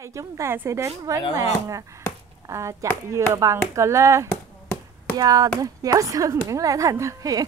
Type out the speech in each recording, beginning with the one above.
Đây chúng ta sẽ đến với màn à, chặt dừa bằng cờ lê do giáo sư Nguyễn Lê Thành thực hiện.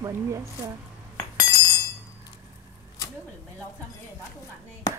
bệnh dễ sợ. Nước mình mày lột xong để bỏ tủ lạnh đi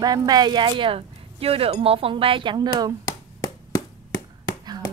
33 giây giờ. Chưa được 1 phần 3 chặng đường.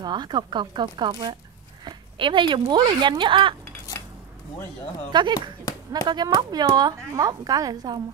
Gõ cọc cọc cọc cọc á. Em thấy dùng búa là nhanh nhất á. Có cái Nó có cái móc vô Móc có là xong.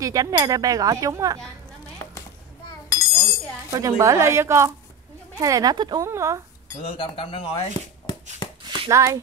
Chị tránh ra để bè gõ chúng á. Coi chừng bể ly với con. Hay là nó thích uống nữa? Từ từ cầm cầm ra ngồi đi. Đây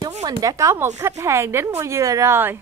Chúng mình đã có một khách hàng đến mua dừa rồi.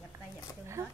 Dập tay dập chân hết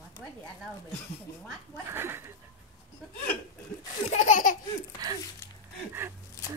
mệt quá thì anh ơi bị mát quá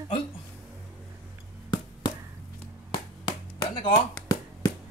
ừ. Đánh nè con.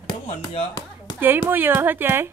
Trúng mình giờ Chị mua dừa hả chị?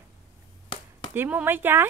Chị mua mấy trái.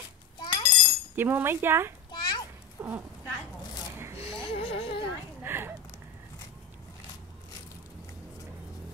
Chị mua mấy trái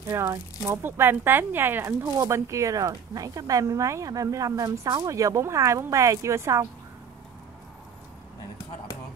Rồi 1 phút 38 giây là anh thua bên kia rồi. Nãy có 30 mấy 35, 36 rồi Giờ 42, 43 chưa xong. Này khó đập hơn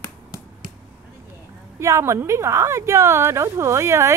Do mình biết ngỏ hết chứ Đổ thừa gì Ờ?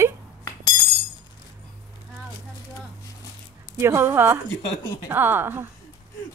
Dừa hư hả? Dừa mày. Ờ.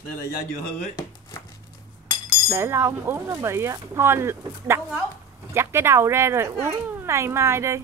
Đây là do dừa hư ấy Để lâu không uống nó bị á. Thôi đặt chặt cái đầu ra rồi uống này mai đi.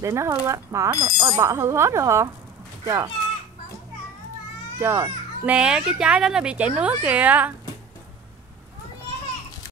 Để nó hư á. Bỏ nữa ôi bỏ hư hết rồi hả? Trời. Trời. Nè cái trái đó nó bị chảy nước kìa